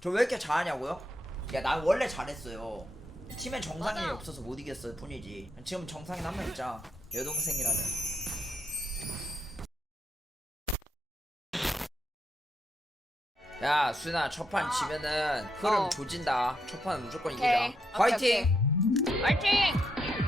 저 왜 이렇게 잘하냐고요? 야, 난 원래 잘했어요. 팀에 정상인이 맞아. 없어서 못 이겼을 뿐이지. 지금 정상인 한 명 있자. 여동생이라는. 야, 수나 첫판 지면은 흐름 어. 조진다. 첫판 무조건 오케이. 이기자. 파이팅! 파이팅!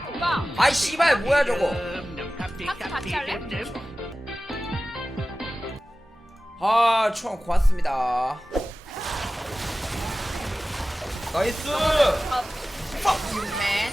오빠 아이 씨발 뭐야 저거? 파스 같이 할래? 아, 총 고맙습니다. 나이스! 아, you, man.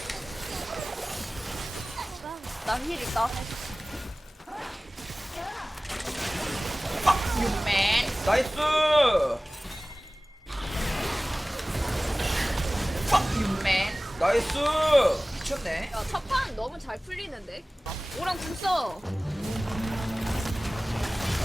나힐 있다 you, man. 나이스! You, man. 나이스! 미쳤네. 야 첫판 너무 잘 풀리는데 오랑 궁써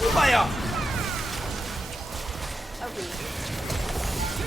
오마야!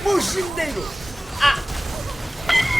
무신대로! 아!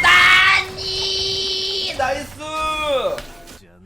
나니! 나이스!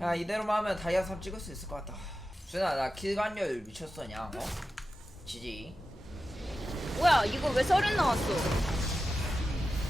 야, 이대로만 하면 다이아 3 찍을 수 있을 것 같다. 준아, 나 킬간열 미쳤어, 냐 어? 지지. 뭐야 이거 왜 서른 나왔어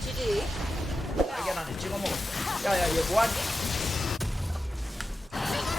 지지 달걀 안에 찍어 먹었어. 야, 야, 얘 뭐하니?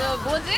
야 뭐지?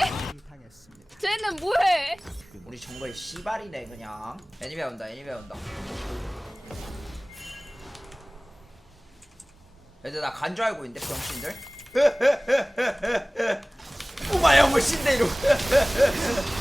쟤는 뭐해? 우리 정글 씨발이네 그냥. 애니메 온다 애니메 온다. 애들 나 간 줄 알고 있는데 병신들? 오마야 뭐 신대로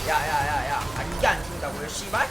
야야야야 아 이게 안 죽는다고요 씨발?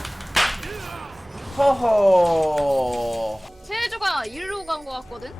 허허. 세조가 일로 간 거 같거든?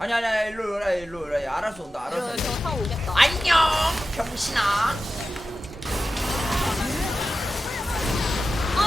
아니 아니 아니 일로 오라 일로 오라 야, 알아서 온다 알아서 이러 온다. 저 타고 오겠다. 안녕 병신아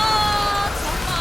아 정말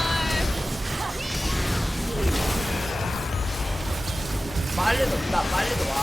빨리 온다 빨리 와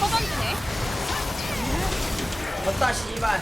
허감지네 졌다 씨발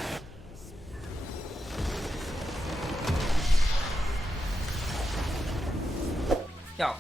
야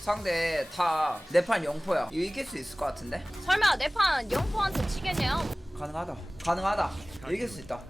상대 다 내판 영포야 이길 수 있을 것 같은데 설마 내 판 영포한테 지겠냐? 가능하다 가능하다 이길 수 있다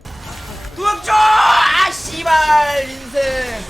도망쳐 아 씨발 인생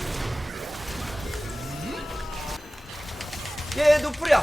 얘 노플이야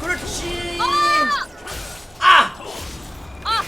그렇지 아! 아! 아!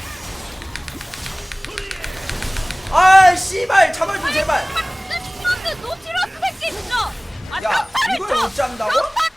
아 씨발 잡아줘 제발 내 친구한테 노티러스 새끼 진짜! 아 야 평타를 이걸 쳐! 못 잡는다고? 평타!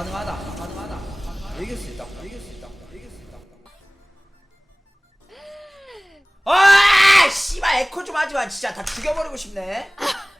가능하다. 가능하다. 이길 수 있다. 이길 수 있다. 이길 수 있다. 아 씨발 에코 좀 하지 마. 진짜 다 죽여버리고 싶네.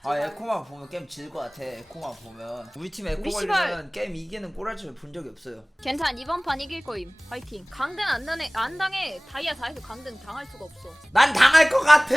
아 에코만 보면 게임 질 것 같아. 에코만 보면. 우리 팀 에코 우리 걸리면 게임 이기는 꼬라지를 본 적이 없어요. 괜찮 이번 판 이길 거임. 파이팅. 강등 안 당해 안 당해. 다이아 4에서 강등 당할 수가 없어. 난 당할 것 같아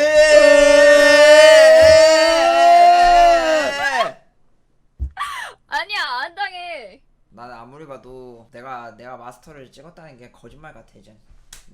아니야 안 당해 난 아무리 봐도 내가 내가 마스터를 찍었다는 게 거짓말 같아 이제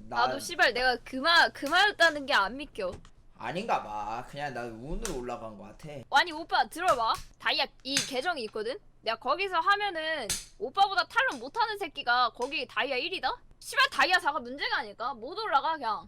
나 나도 씨발 내가 그말 그말했다는 게 안 믿겨 아닌가 봐 그냥 나 운으로 올라간 것 같아 아니 오빠 들어봐 다이아 이 계정이 있거든 내가 거기서 하면은 오빠보다 탈론 못하는 새끼가 거기 다이아 1이다? 씨발 다이아 4가 문제가 아닐까? 못 올라가 그냥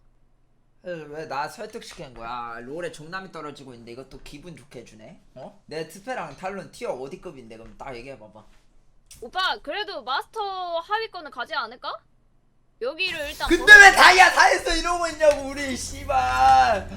왜 나 설득시킨 거야? 롤에 종남이 떨어지고 있는데 이것도 기분 좋게 해주네? 어? 내 트페랑 탈론 티어 어디급인데 그럼 딱 얘기해봐봐 오빠 그래도 마스터 하위권은 가지 않을까? 여기를 일단 근데 왜 다이아 4에서 이러고 있냐고 우리 씨발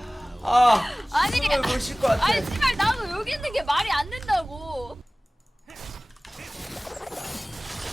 아 아니, 쉴것 같아 아니 씨발 나도 여기 있는 게 말이 안 된다고.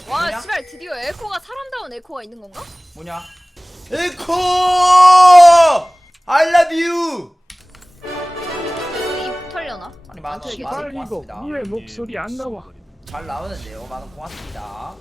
와 뭐냐? 씨발 드디어 에코가 사람다운 에코가 있는 건가? 뭐냐? 에코 I love you 입 털려나? 아니 만원. 만원 빨리고 고맙습니다 니의 목소리 안 나와. 잘 나오는데요. 만원 고맙습니다.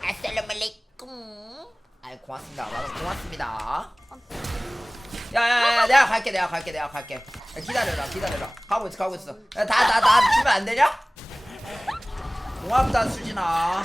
아살라말레이쿰. 아이 고맙습니다. 만원 고맙습니다. 야야야 내가 갈게 내가 갈게 내가 갈게. 야, 기다려라 기다려라. 가고 있어 가고 있어. 다나 나 주면 안 되냐? 고맙다 수진아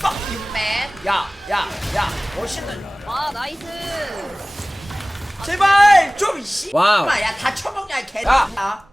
6배 야, 야, 야, 멋있는. 와 나이스 제발 좀 씨. 와우. 아, 야, 다 쳐먹냐 개. 야. 야.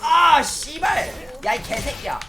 아, 씨발. 야, 이 개새끼야.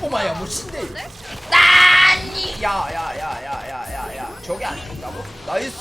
오마야, 뭐 멋진데. 네? 따니. 야, 야, 야, 야, 야, 야, 야. 저게 안 된다고? 뭐? 나이스.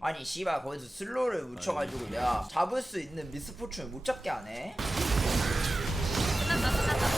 아니 씨발 거기서 슬로우를 묻혀가지고 내가 잡을 수 있는 미스포춘을 못 잡게 하네 끝났다 끝났다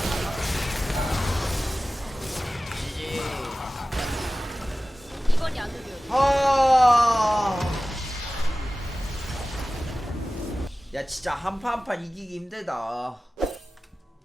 지지 이건이 안 들려 아. 야 진짜 한 판 한 판 이기기 힘들다.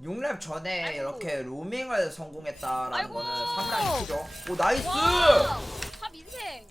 6렙 전에 아이고. 이렇게 로밍을 성공했다라는 아이고. 거는 상당히 크죠. 오 나이스. 와! 탑 인생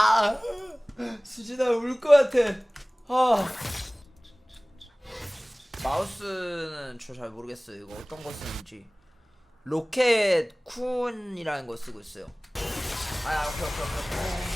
아! 수진아 울 것 같아. 아. 마우스는 저 잘 모르겠어요. 이거 어떤 거 쓰는지. 로켓 쿤이라는 거 쓰고 있어요. 아, 오케이, 오케이, 오케이. 오케이.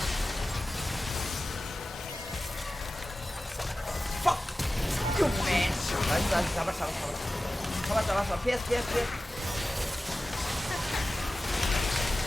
Man. 나이스, 나이스, 잡았, 잡았, 잡았. 잡았, 잡았어. PS, PS, PS.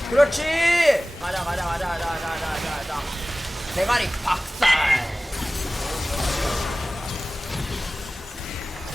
그렇지. 가자, 가자, 가자, 가자, 가자, 가자, 가자. 대가리 박살.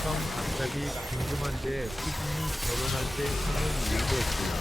형 갑자기 궁금한데 수진이 결혼할 때 형은 얘기했어요.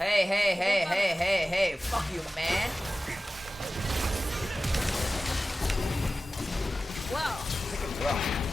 Hey, hey, hey, hey, hey, hey, fuck you, man. 뭐야 새끼 뭐야?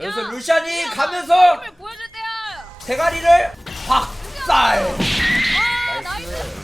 여기서 야, 루시안이 야, 가면서 힘을 보여줄 때야 대가리를 박살. 와 나이스. 나이스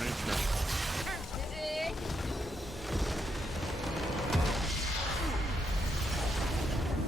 지지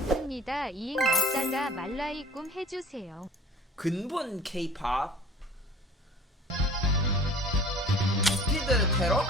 습니다. 이잉 아싸가 말라이 꿈 해주세요. 근본 K-팝. 스피드 테러?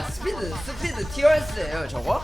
아 스피드 스피드 티어스예요 저거?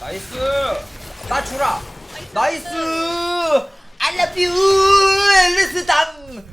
나이스 나 주라 나이스 I love you 앨리스 당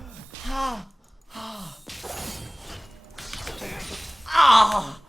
하, 하. 아.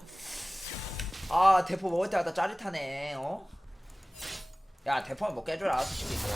아 대포 먹을 때마다 짜릿하네 어? 야 대포는 먹게 해줘라 솔직히 이거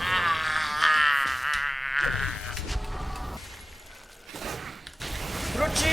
아. 그렇지.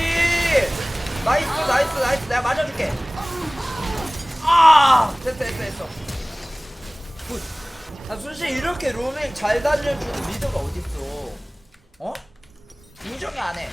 나이스 나이스 나이스. 내가 맞아줄게. 아! 됐어 됐어 됐어. 굿. 아 솔직히 이렇게 로밍 잘 달려주는 리더가 어딨어? 어? 인정이 안해.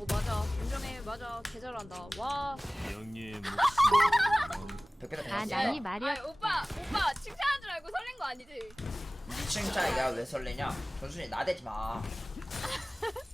어 맞아. 인정해. 맞아. 개 잘한다. 와. 영의 목숨. 백배다 아, 난이 말이야. 아니, 오빠 오빠 칭찬한 줄 알고 설렌 거 아니지? 이 칭찬에 내가 왜 설레냐? 전순이 나대지 마.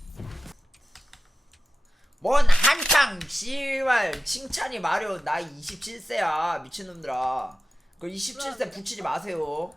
뭔 한창 씨발 칭찬이 마려 나이 27세야 미친놈들아. 그 27세 붙이지 마세요.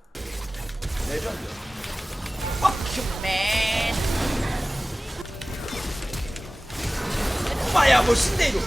레전드. Fuck you man. 오마야 뭐 신데 이거.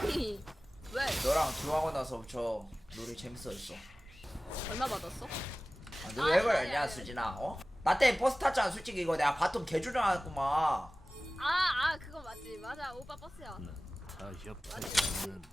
아니 왜? 너랑 들어가고 나서 저 노래 재밌어졌어. 얼마 받았어? 아, 너왜 그러냐 수진아 어? 나 때문에 버스 탔잖아 솔직히 이거. 내가 바텀 개조정하구만. 아 아 그거 맞지. 맞아 오빠 버스야. 다 협하지 않는다.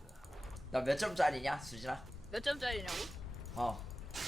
나 몇 점짜리냐 수진아? 몇 점짜리냐고? 어.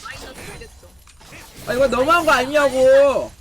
마이너스 100점 아 이거 너무한 거 아니냐고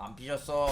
안 삐졌어.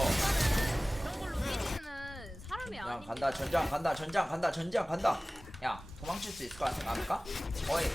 그런 걸로 삐지는 사람이 야 간다 전장 간다 전장 간다 전장 간다. 야 도망칠 수 있을 거라 생각합니까? 어이.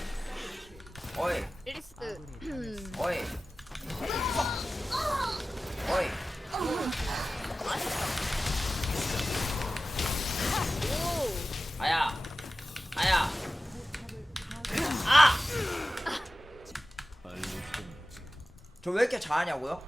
어이. 릴리스트. 어이. 어이. 오 아야. 아야. 아! 저 왜 이렇게 잘하냐고요?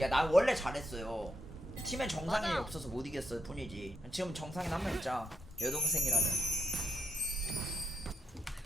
야나 원래 잘했어요 팀엔 정상인이 맞아. 없어서 못 이겼을 뿐이지 지금 정상인 한 명 있잖아 여동생이라는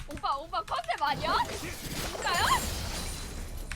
오빠 오빠 컨셉 아니야? 진짜요?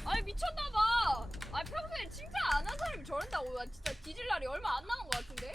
아니 미쳤나봐 아 평소에 칭찬 안 한 사람이 저런다고 나 진짜 뒤질 날이 얼마 안 남은 것 같은데?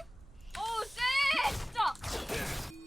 어우 쎄 진짜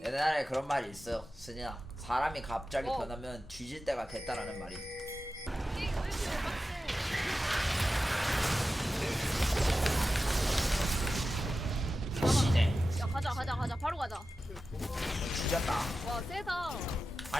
옛날에 그런 말이 있어 순이야 사람이 갑자기 어. 변하면 뒤질 때가 됐다라는 말이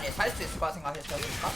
아니 살수 있을 거라 생각했었을까?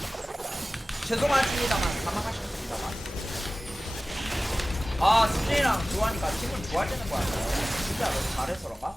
죄송하십니다만 사망하셨습니다만 아 순이랑 좋아하니까 팀을 좋아지는 거 같아요 진짜 너 잘해서 그런가?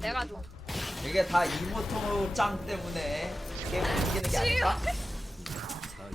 내가 줘 이게 다 이모토 짱 때문에 게임 이기는 게 아닐까?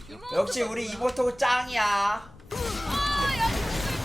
이모 역시 우리 이모토 짱이야 아야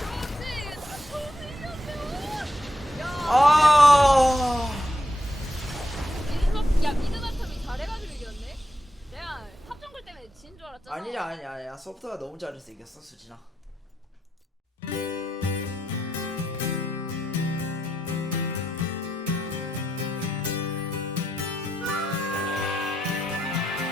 정말 그렇지 다 좋으셨어 야아 미드 야 미드 바텀이 잘해가지고 이겼네 내가 합정글 때문에 진줄 알았잖아. 아니야 아니야 아니야. 소프트가 너무 잘해서 이겼어 수진아